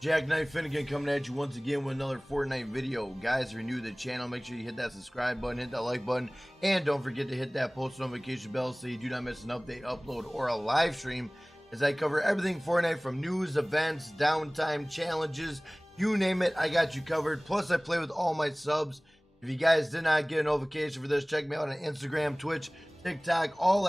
Jackknife Finnegan coming at you once again with another Fortnite video. Guys, if you're new to the channel, make sure you hit that subscribe button, hit that like button, and don't forget to hit that post notification bell so you do not miss an update, upload, or a live stream as I cover everything Fortnite from news, events, downtime, challenges, you name it, I got you covered. Plus, I play with all my subs. If you guys did not get a notification for this, check me out on Instagram, Twitch, TikTok, all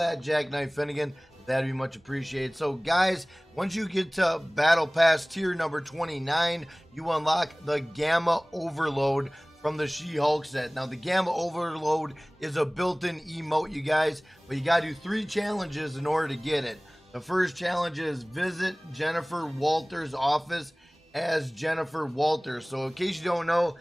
at Jack Jackknife Finnegan. That'd be much appreciated. So, guys, once you get to Battle Pass tier number 29, you unlock the Gamma Overload from the She-Hulk set. Now, the Gamma Overload is a built-in emote, you guys, but you gotta do three challenges in order to get it. The first challenge is visit Jennifer Walters' office as Jennifer Walters. So, in case you don't know,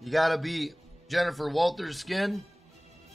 you gotta be Jennifer Walters' skin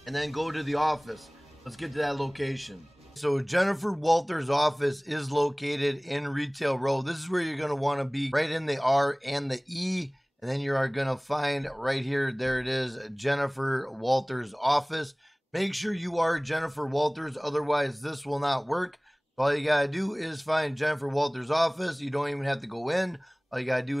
and then go to the office. Let's get to that location. So Jennifer Walters' office is located in Retail Row. This is where you're going to want to be right in the R and the E. And then you are going to find right here, there it is, Jennifer Walters' office. Make sure you are Jennifer Walters, otherwise this will not work. All you got to do is find Jennifer Walters' office. You don't even have to go in. All you got to do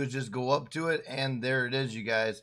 is just go up to it. And there it is, you guys.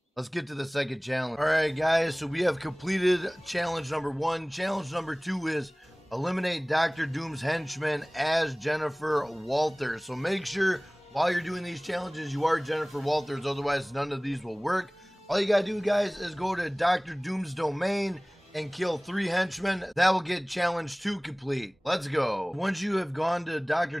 Let's get to the second challenge. All right, guys. So we have completed challenge number one. Challenge number two is eliminate Doctor Doom's henchman as Jennifer Walters. So make sure while you're doing these challenges, you are Jennifer Walters. Otherwise, none of these will work. All you gotta do, guys, is go to Doctor Doom's domain and kill three henchmen. That will get challenge two complete. Let's go. Once you have gone to Doctor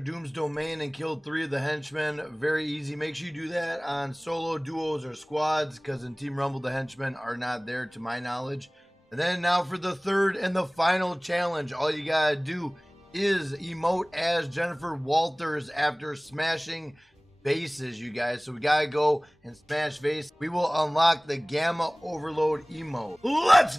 Doom's domain and killed three of the henchmen, very easy. Make sure you do that on solo, duos, or squads, because in Team Rumble, the henchmen are not there to my knowledge. And then now for the third and the final challenge, all you gotta do is emote as Jennifer Walters after smashing bases, you guys. So we gotta go and smash base. We will unlock the Gamma Overload emote. Let's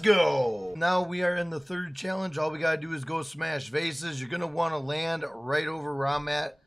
go! Now we are in the third challenge. All we gotta do is go smash vases. You're gonna wanna land right over where I'm at.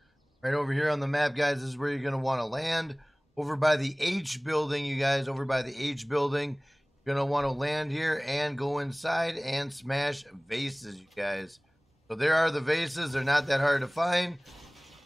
Right over here on the map, guys. This is where you're gonna wanna land. Over by the H building, you guys. Over by the H building. To want to land here and go inside and smash vases, you guys. So there are the vases. They're not that hard to find.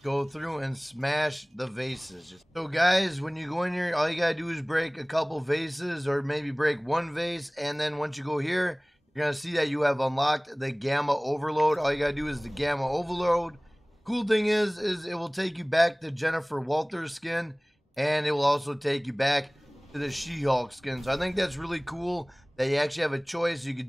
Go through and smash the vases. So guys, when you go in here, all you got to do is break a couple vases or maybe break one vase. And then once you go here, you're to see that you have unlocked the Gamma Overload. All you got to do is the Gamma Overload. Cool thing is, is it will take you back to Jennifer Walters' skin. And it will also take you back to the She-Hulk skin. So I think that's really cool that you actually have a choice. You could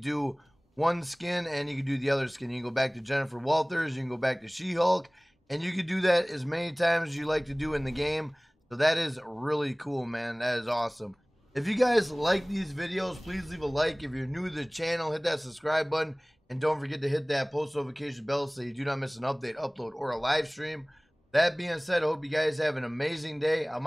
do one skin and you could do the other skin. You can go back to Jennifer Walters, you can go back to She-Hulk, and you could do that as many times as you like to do in the game. So that is really cool, man. That is awesome. If you guys like these videos, please leave a like. If you're new to the channel, hit that subscribe button. And don't forget to hit that post notification bell so you do not miss an update, upload, or a live stream. That being said, I hope you guys have an amazing day. I'm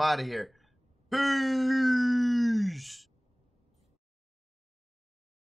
out of here. Peace.